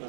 I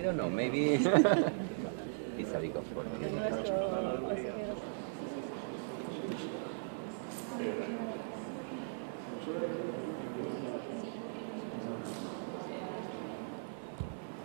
don't know, maybe it's a big opportunity.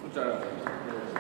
Muchas gracias.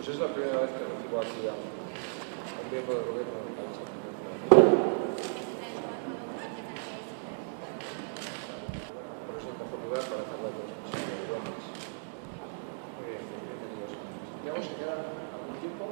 Pues es la primera vez que recibo aquí a un miembro del gobierno del país. Por eso es el mejor lugar para hacer la transmisión de idiomas. Muy bien, bienvenidos. ¿Ya vamos a quedar algún tiempo